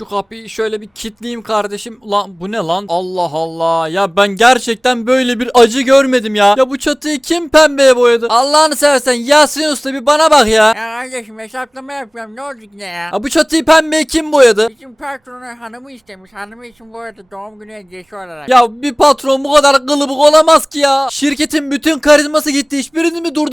Şu kapıyı şöyle bir kilitleyeyim kardeşim. Ulan bu ne lan? Allah Allah. Ya ben gerçekten böyle bir acı görmedim ya. Ya bu çatıyı kim pembeye boyadı? Allah'ını seversen Yasin Usta bir bana bak ya. Ya kardeşim hesaplama yapıyorum ne olacak ne ya? Ya bu çatıyı pembeye kim boyadı? Bizim patronu hanımı istemiş. Hanımı için arada doğum günü hediyesi olarak. Ya bir patron bu kadar kılıbık olamaz ki ya. Şirketin bütün karizması gitti. Hiçbirini mi dur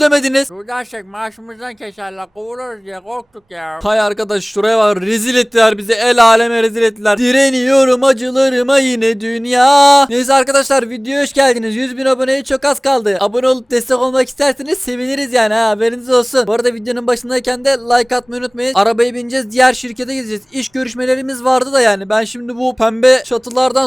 demediniz? Dur dersek maaşımızdan keserler kovuluruz diye korktuk ya. Hay arkadaş şuraya bak rezil ettiler bizi el aleme rezil ettiler. Direniyorum acılarıma yine dünya. Neyse arkadaşlar videoya hoş geldiniz. 100 bin aboneye çok az kaldı. Abone olup destek olmak isterseniz seviniriz yani ha haberiniz olsun. Bu arada videonun başındayken de like atmayı unutmayın. Arabaya bineceğiz diğer şirkete gideceğiz. İş görüşmelerimiz vardı da yani ben şimdi bu pembe çatılardan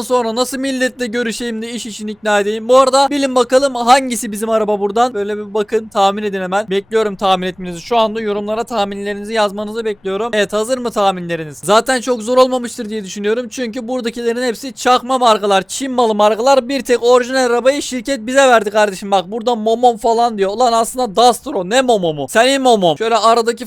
sonra nasıl milletle görüşeyim de iş için ikna edeyim. Bu arada bilin bakalım hangisi bizim araba buradan. Böyle bir bakın tahmin edin hemen. Bekliyorum tahmin etmenizi. Şu anda yorumlara tahminlerinizi yazmanızı bekliyorum. Evet hazır mı tahminleriniz? Zaten çok zor olmamıştır diye düşünüyorum. Çünkü buradakilerin hepsi çakma markalar. Çin malı markalar. Bir tek orijinal arabayı şirket bize verdi kardeşim. Bak burada momom falan diyor. Ulan aslında Duster o. Ne momomu? Senin momom. Şöyle aradaki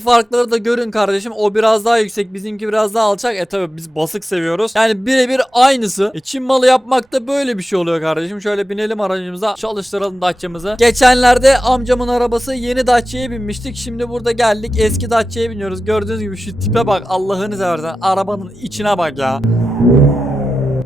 farkları da görün kardeşim. O biraz daha yüksek. Bizimki biraz daha alçak. E tabi biz basık seviyoruz. Yani birebir aynısı. E Çin malı yapmak da böyle bir şey oluyor kardeşim. Şöyle binelim aracımıza. Çalıştıralım Dacia'mızı. Geçenlerde amcamın arabası yeni Dacia'ya binmiştik. Şimdi burada geldik. Eski Dacia'ya biniyoruz. Gördüğünüz gibi şu tipe bak. Allah'ını seversen. Arabanın içine bak ya.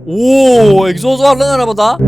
Oo, egzoz var lan arabada.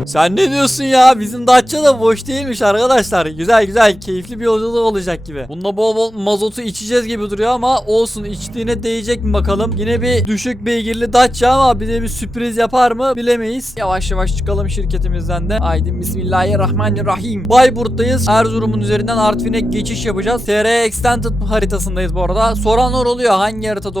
Sen ne diyorsun ya? Bizim Dacia da boş değilmiş arkadaşlar. Güzel güzel keyifli bir yolculuk olacak gibi. Bunda bol bol mazotu içeceğiz gibi duruyor ama olsun içtiğine değecek mi bakalım. Yine bir düşük beygirli Dacia ama bize bir sürpriz yapar mı bilemeyiz. Yavaş yavaş çıkalım şirketimizden de. Haydi bismillahirrahmanirrahim. Bayburt'tayız. Erzurum'un üzerinden Artvin'e geçiş yapacağız. TR Extended haritasındayız bu arada. Soranlar oluyor hangi haritada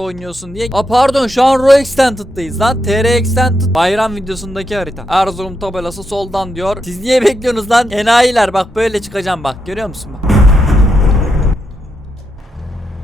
oynuyorsun diye. Aa pardon şu an Raw Extended'dayız lan. TR Extended bayram videosundaki harita. Erzurum tabelası soldan diyor. Siz niye bekliyorsunuz lan? Enayiler bak böyle çıkacağım bak. Görüyor musun bak.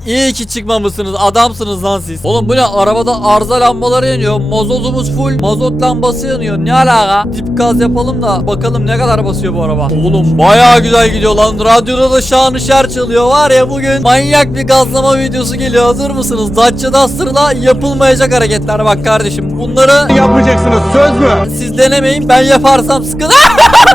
İyi ki çıkmamışsınız adamsınız lan siz. Oğlum bu ne arabada arıza lambaları yanıyor. Mazotumuz full. Mazot lambası yanıyor. Ne alaka? Dip gaz yapalım da bakalım ne kadar basıyor bu araba. Oğlum baya güzel gidiyor lan. Radyoda da şanı şer çalıyor. Var ya bugün manyak bir gazlama videosu geliyor. Hazır mısınız? Dacia Duster'la yapılmayacak hareketler bak kardeşim. Bunları yapmayacaksınız söz mü? siz denemeyin. Ben yaparsam sıkıntı.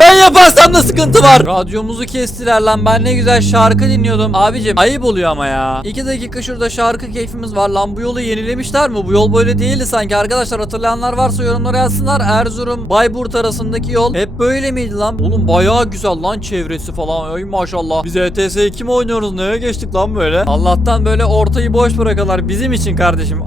ben yaparsam da sıkıntı var. Radyomuzu kestiler lan. Ben ne güzel şarkı dinliyordum. Abicim ayıp oluyor ama ya. 2 dakika şurada şarkı keyfimiz var. Lan bu yolu yenilemişler mi? Bu yol böyle değildi sanki. Arkadaşlar hatırlayanlar varsa yorumlara yazsınlar. Erzurum Bayburt arasındaki yol hep böyle miydi lan? Oğlum bayağı güzel lan çevresi falan. Ay maşallah. Biz ETS 2 mi oynuyoruz? Neye geçtik lan böyle? Allah'tan böyle ortayı boş bırakarlar bizim için kardeşim.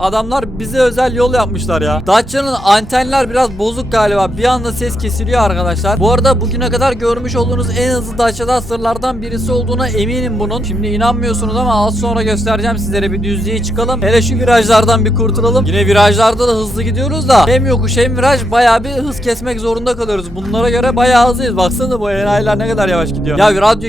Adamlar bize özel yol yapmışlar ya. Dacia'nın antenler biraz bozuk galiba. Bir anda ses kesiliyor arkadaşlar. Bu arada bugüne kadar görmüş olduğunuz en hızlı Dacia Duster'lardan birisi olduğuna eminim bunun. Şimdi inanmıyorsunuz ama az sonra göstereceğim sizlere bir düzlüğe çıkalım. Hele şu virajlardan bir kurtulalım. Yine virajlarda da hızlı gidiyoruz da hem yokuş hem viraj bayağı bir hız kesmek zorunda kalıyoruz. Bunlara göre bayağı hızlıyız. Baksana bu enayiler ne kadar yavaş gidiyor. Ya radyo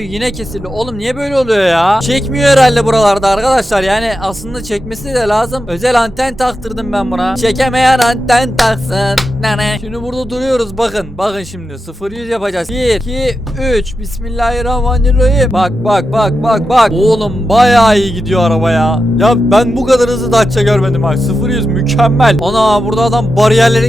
yine kesildi. Oğlum niye böyle oluyor ya? Çekmiyor herhalde buralarda arkadaşlar. Yani aslında çekmesi de lazım. Özel anten taktırdım ben buna. Çekemeyen anten taksın. Nane. Şimdi burada duruyoruz. Bakın. Bakın şimdi. 0 100 yapacağız. 1 2 3 Bismillahirrahmanirrahim. Bak bak bak bak bak. Oğlum bayağı iyi gidiyor araba ya. Ben bu kadar hızlı Dacia görmedim bak. 0 100 mükemmel. Ana burada adam bariyerlere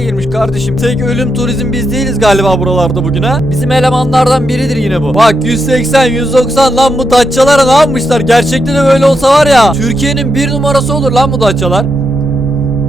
girmiş kardeşim. Tek ölüm turizm biz değiliz galiba buralarda bugün ha. Bizim elemanlardan biridir yine bu. Bak 180 190 lan bu Dacia'lara ne yapmışlar? Gerçekten de böyle olsa var ya. Türkiye'nin bir numarası olur lan bu Dacia'lar.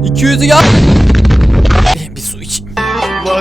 200'ü gel.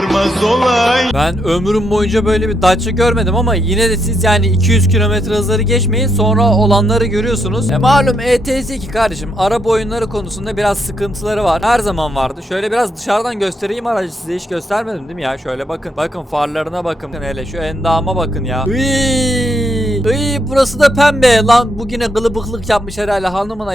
Varmaz olay. Ben ömrüm boyunca böyle bir Dacia görmedim ama yine de siz yani 200 km hızları geçmeyin sonra olanları görüyorsunuz. E malum ETS 2 kardeşim araba oyunları konusunda biraz sıkıntıları var. Her zaman vardı. Şöyle biraz dışarıdan göstereyim aracı size hiç göstermedim değil mi ya? Şöyle bakın. Bakın farlarına bakın. Hele şu endama bakın ya. Iiii. Iy, burası da pembe. Lan bugüne gılıbıklık yapmış herhalde hanımına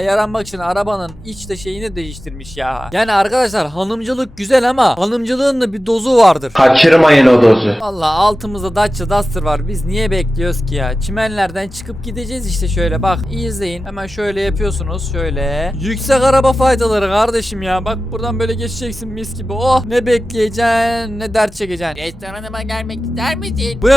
yaranmak için arabanın iç de şeyini değiştirmiş ya. Yani arkadaşlar hanımcılık güzel ama hanımcılığın da bir dozu vardır. Kaçırmayın o dozu. Valla altımızda Dacia Duster var. Biz niye bekliyoruz ki ya? Çimenlerden çıkıp gideceğiz işte şöyle. Bak iyi izleyin. Hemen şöyle yapıyorsunuz. Şöyle. Yüksek araba faydaları kardeşim ya. Bak buradan böyle geçeceksin mis gibi. Oh ne bekleyeceksin ne dert çekeceksin. Restoranıma gelmek ister misin? Bu ne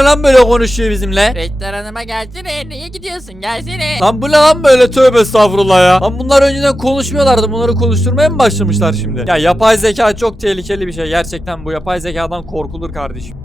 lan böyle konuşuyor bizimle? Restoranıma gelmek gelsene. Neye gidiyorsun? Gelsene. Lan bu ne lan böyle tövbe estağfurullah ya. Lan bunlar önceden konuşmuyorlardı. Bunları konuşturmaya mı başlamışlar şimdi? Ya yapay zeka çok tehlikeli bir şey. Gerçekten bu yapay zekadan korkulur kardeşim.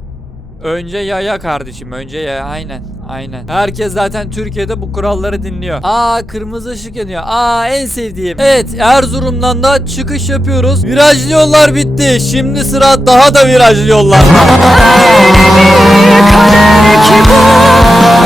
Önce yaya kardeşim önce yaya aynen aynen. Herkes zaten Türkiye'de bu kuralları dinliyor. Aa kırmızı ışık yanıyor. Aa en sevdiğim. Evet Erzurum'dan da çıkış yapıyoruz. Virajlı yollar bitti. Şimdi sıra daha da virajlı yollar.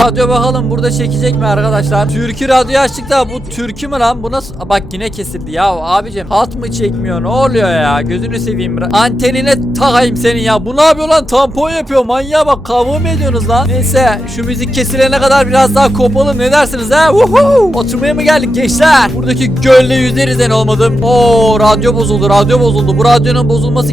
Radyo bakalım burada çekecek mi arkadaşlar? Türkü radyo açtık da bu türkü mü lan? Bu nasıl? Bak yine kesildi ya abicim. Hat mı çekmiyor? Ne oluyor ya? Gözünü seveyim. Antenine takayım senin ya. Bu ne yapıyor lan? Tampon yapıyor. Manyağa bak kavga mı ediyorsunuz lan? Neyse şu müzik kesilene kadar biraz daha kopalım. Ne dersiniz ha? Woohoo! Oturmaya mı geldik gençler? Buradaki gölde yüzeriz en olmadım. Oo radyo bozuldu. Radyo bozuldu. Bu radyonun bozulması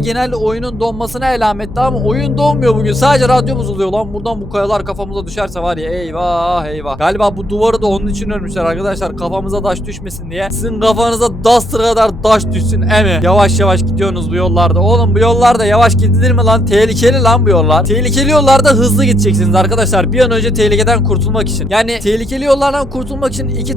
genelde oyunun donmasına alametli ama oyun donmuyor bugün. Sadece radyo bozuluyor lan. Buradan bu kayalar kafamıza düşerse var ya eyvah eyvah. Galiba bu duvarı da onun için örmüşler arkadaşlar. Kafamıza taş düşmesin diye. Sizin kafanıza duster kadar taş düşsün emi. Yavaş yavaş gidiyorsunuz bu yollarda. Oğlum bu yollarda yavaş gidilir mi lan? Tehlikeli lan bu yollar. Tehlikeli yollarda hızlı gideceksiniz arkadaşlar. Bir an önce tehlikeden kurtulmak için. Yani tehlikeli yollardan kurtulmak için iki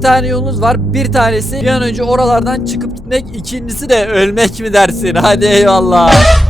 tane yolunuz var. Bir tanesi bir an önce oralardan çıkıp gitmek. ikincisi de ölmek mi dersin? Hadi eyvallah.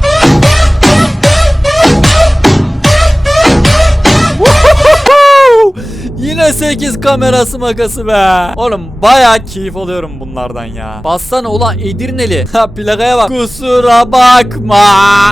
Yine 8 kamerası makası be. Oğlum baya keyif alıyorum bunlardan ya. Bassana ulan Edirneli. Ha plakaya bak. Kusura bakma.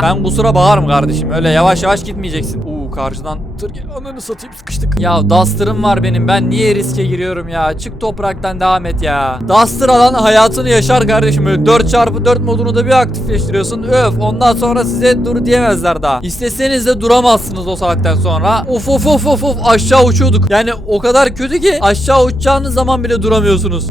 Ben kusura bağırım kardeşim. Öyle yavaş yavaş gitmeyeceksin. Uuu karşıdan tır gel. Ananı satayım sıkıştık. Ya Duster'ım var benim. Ben niye riske giriyorum ya? Çık topraktan devam et ya. Duster alan hayatını yaşar kardeşim. Böyle 4x4 modunu da bir aktifleştiriyorsun. Öf ondan sonra size dur diyemezler daha. İsteseniz de duramazsınız o saatten sonra. Of of of of of aşağı uçuyorduk. Yani o kadar kötü ki aşağı uçacağınız zaman bile duramıyorsunuz.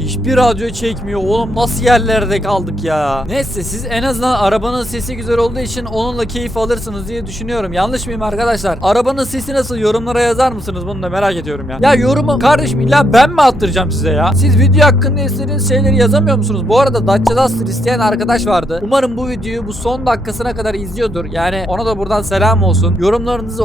Hiçbir radyo çekmiyor. Oğlum nasıl yerlerde kaldık ya. Neyse siz en azından arabanın sesi güzel olduğu için onunla keyif alırsınız diye düşünüyorum. Yanlış mıyım arkadaşlar? Arabanın sesi nasıl yorumlara yazar mısınız? Bunu da merak ediyorum ya. Ya yorumu kardeşim illa ben mi attıracağım size ya? Siz video hakkında istediğiniz şeyleri yazamıyor musunuz? Bu arada Dacia Duster isteyen arkadaş vardı. Umarım bu videoyu bu son dakikasına kadar izliyordur. Yani ona da buradan selam olsun. Yorumlarınızı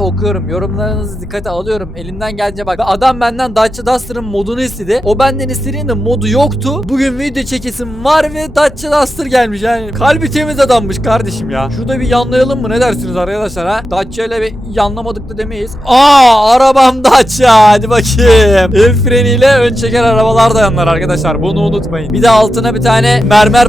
okuyorum. Yorumlarınızı dikkate alıyorum. Elimden gelince bak. Adam benden Dacia Duster'ın modunu istedi. O benden istediğinde modu yoktu. Bugün video çekesim var ve Dacia Duster gelmiş. Yani kalbi temiz adammış kardeşim ya. Şurada bir yanlayalım mı? Ne dersiniz arkadaşlar ha? Dacia ile bir yanlamadık da demeyiz. Aa arabam Dacia. Hadi bakayım. El freniyle ön çeker arabalar da arkadaşlar. Bunu unutmayın. Bir de altına bir tane mermer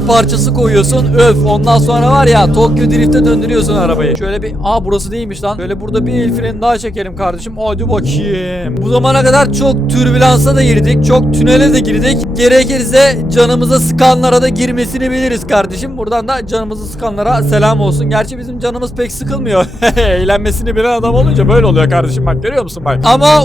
parçası koyuyorsun. Öf. Ondan sonra var ya Tokyo Drift'e döndürüyorsun arabayı. Şöyle bir aa burası değilmiş lan. Şöyle burada bir el freni daha çekelim kardeşim. Hadi bakayım. Bu zamana kadar çok türbülansa da girdik. Çok tünele de girdik. Gerekirse canımıza sıkanlara da girmesini biliriz kardeşim. Buradan da canımızı sıkanlara selam olsun. Gerçi bizim canımız pek sıkılmıyor. Eğlenmesini bilen adam olunca böyle oluyor kardeşim bak görüyor musun bak. Ama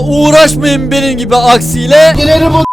uğraşmayın benim gibi aksiyle. Gelirim o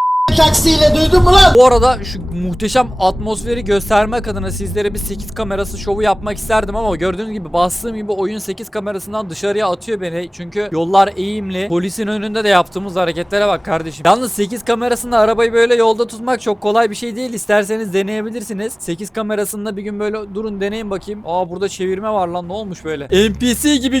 taksiyle duydun mu lan? Bu arada şu muhteşem atmosferi göstermek adına sizlere bir 8 kamerası şovu yapmak isterdim ama gördüğünüz gibi bastığım gibi oyun 8 kamerasından dışarıya atıyor beni. Çünkü yollar eğimli. Polisin önünde de yaptığımız hareketlere bak kardeşim. Yalnız 8 kamerasında arabayı böyle yolda tutmak çok kolay bir şey değil. İsterseniz deneyebilirsiniz. 8 kamerasında bir gün böyle durun deneyin bakayım. Aa burada çevirme var lan ne olmuş böyle? NPC gibi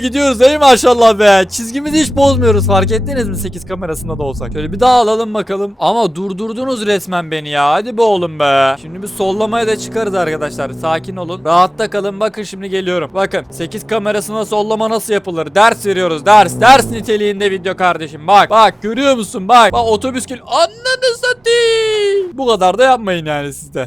gidiyoruz ey maşallah be. Çizgimizi hiç bozmuyoruz fark ettiniz mi 8 kamerasında da olsak. Şöyle bir daha alalım bakalım. Ama durdurdunuz resmen beni ya. Hadi be oğlum be. Şimdi bir sollamaya da çıkarız arkadaşlar. Sakin olun. Rahatta kalın. Bakın şimdi geliyorum. Bakın 8 kamerasına sollama nasıl yapılır? Ders veriyoruz. Ders. Ders niteliğinde video kardeşim. Bak. Bak görüyor musun? Bak. Bak otobüs gel. Ananı satayım. Bu kadar da yapmayın yani sizde.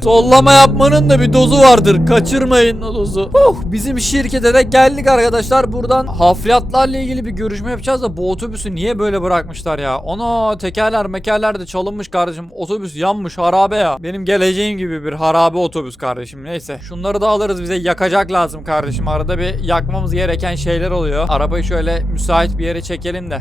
Sollama yapmanın da bir dozu vardır. Kaçırmayın o dozu. Huh, bizim şirkete de geldik arkadaşlar. Buradan hafriyatlarla ilgili bir görüşme yapacağız da bu otobüsü niye böyle bırakmışlar ya? Ona tekerler mekerler de çalınmış kardeşim. Otobüs yanmış harabe ya. Benim geleceğim gibi bir harabe otobüs kardeşim. Neyse. Şunları da alırız bize yakacak lazım kardeşim. Arada bir yakmamız gereken şeyler oluyor. Arabayı şöyle müsait bir yere çekelim de.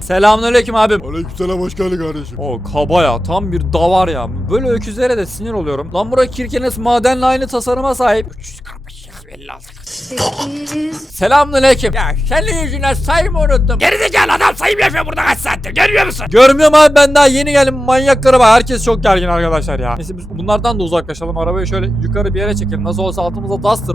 Selamünaleyküm abim. Aleykümselam hoş geldin kardeşim. O kaba ya tam bir davar ya. Böyle öküzlere de sinir oluyorum. Lan bura Kirkenes madenle aynı tasarıma sahip. 345 56 Sekiz. Selamünaleyküm. Ya senin yüzünden sayımı unuttum. Gerizekalı adam sayım yapıyor burada kaç saattir görmüyor musun? Görmüyorum abi ben daha yeni geldim manyaklara bak herkes çok gergin arkadaşlar ya. Neyse biz bunlardan da uzaklaşalım arabayı şöyle yukarı bir yere çekelim. Nasıl olsa altımızda Duster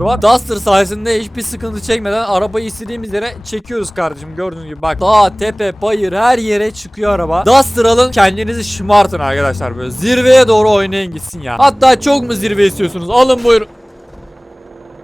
var. Duster sayesinde hiçbir sıkıntı çekmeden arabayı istediğimiz yere çekiyoruz kardeşim gördüğünüz gibi bak. Dağ, tepe, bayır her yere çıkıyor araba. Duster alın kendinizi şımartın arkadaşlar böyle zirveye doğru oynayın gitsin ya. Hatta çok mu zirve istiyorsunuz alın buyurun.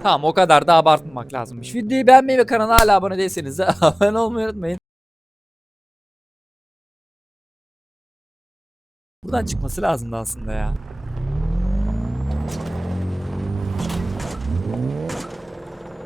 Tamam o kadar da abartmamak lazımmış. Videoyu beğenmeyi ve kanala hala abone değilseniz de abone olmayı unutmayın. Buradan çıkması lazımdı aslında ya.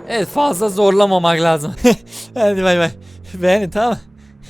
Evet fazla zorlamamak lazım. Hadi bay bay. Beğenin tamam?